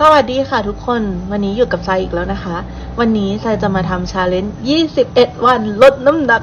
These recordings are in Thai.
สวัสดีค่ะทุกคนวันนี้อยู่กับไซอีกแล้วนะคะ วันนี้ไซจะมาทำชาเลนจ์ 21 วันลดน้ำหนัก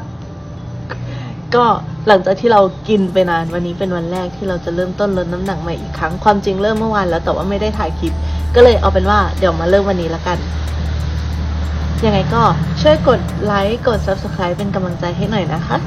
ก็หลังจากที่เรากินไปนานวันนี้เป็นวันแรกที่เราจะเริ่มต้นลดน้ำหนักใหม่อีกครั้งความจริงเริ่มเมื่อวานแล้วแต่ว่าไม่ได้ถ่ายคลิป ก็เลยเอาเป็นว่าเดี๋ยวมาเริ่มวันนี้ละกัน ยังไงก็ช่วยกดไลค์กด Subscribe เป็นกำลังใจให้หน่อยนะคะ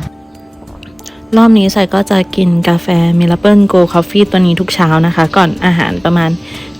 รอบนี้ใส่ก็จะกินกาแฟมิลเปิลโกคอฟฟี่ตัวนี้ทุกเช้านะคะ ก่อนอาหารประมาณ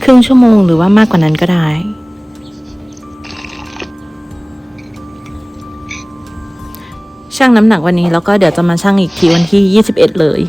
ครึ่งชั่วโมงหรือว่ามากกว่านั้นก็ได้ชั่งน้ำหนักวันนี้แล้วก็เดี๋ยวจะมาชั่งอีกทีวันที่ 21 เลย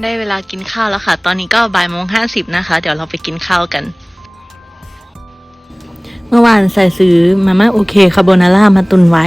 ได้เวลากินข้าวแล้วค่ะ ตอนนี้ก็บ่ายโมงห้าสิบนะคะ เดี๋ยวเราไปกินข้าวกัน เมื่อวานใส่ซื้อมาม่าโอเคคาโบนาร่ามาตุนไว้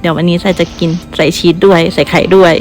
เดี๋ยววันนี้ใส่จะกินใส่ชีสด้วย ใส่ไข่ด้วย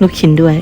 ลูกชิ้นด้วย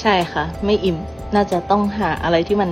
ใช่ค่ะ ไม่อิ่ม น่าจะต้องหาอะไรที่มัน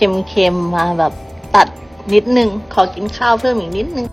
เค็มๆมาแบบตัดนิดนึง ขอกินข้าวเพิ่มอีกนิดนึง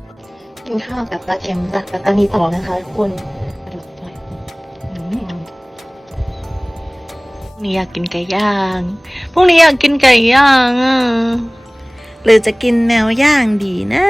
กินข้าวกับปลาเค็มจากปัตตานีต่อนะคะทุกคนกระดูกด้วยอืมพรุ่งนี้อยากกินไก่ย่าง พรุ่งนี้อยากกินไก่ย่างอะหรือจะกินแมวย่างดีนะ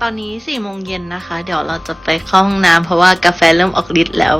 ตอนนี้สี่โมงเย็นนะคะ เดี๋ยวเราจะไปเข้าห้องน้ำเพราะว่ากาแฟเริ่มออกฤทธิ์แล้ว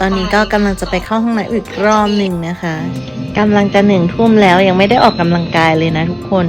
ตอนนี้ก็กำลังจะไปเข้าห้องน้ำอีกรอบหนึ่งนะคะกำลังจะหนึ่งทุ่มแล้วยังไม่ได้ออกกำลังกายเลยนะทุกคน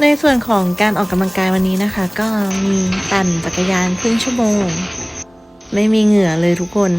ในส่วนของการออกกำลังกายวันนี้นะคะ ก็มีปั่นจักรยานครึ่งชั่วโมง ไม่มีเหงื่อเลยทุกคน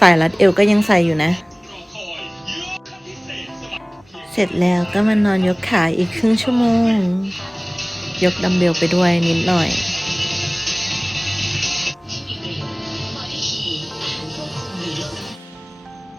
ฝ่ายรัดเอวก็ยังใส่อยู่นะ เสร็จแล้วก็มานอนยกขาอีกครึ่งชั่วโมง ยกดัมเบลไปด้วยนิดหน่อย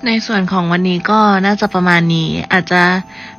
ในส่วนของวันนี้ก็น่าจะประมาณนี้ อาจจะ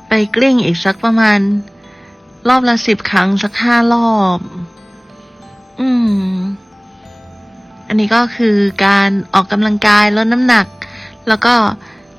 ไปกลิ้งอีกสักประมาณ รอบละสิบครั้งสักห้ารอบ อืม อันนี้ก็คือการออกกำลังกายลดน้ำหนัก แล้วก็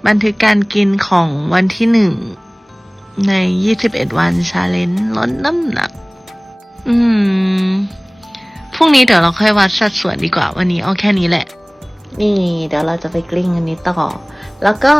บันทึกการกินของวันที่หนึ่งในยี่สิบเอ็ดวันชาเลนจ์ลดน้ำหนัก อืม พรุ่งนี้เดี๋ยวเราค่อยวัดสัดส่วนดีกว่า วันนี้เอาแค่นี้แหละ นี่เดี๋ยวเราจะไปกลิ้งอันนี้ต่อ แล้วก็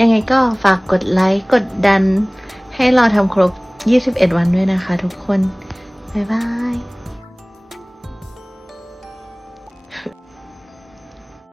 ยังไงก็ฝากกดไลค์กดดัน ให้เราทำครบ 21 วันด้วยนะคะทุกคน บ๊ายบาย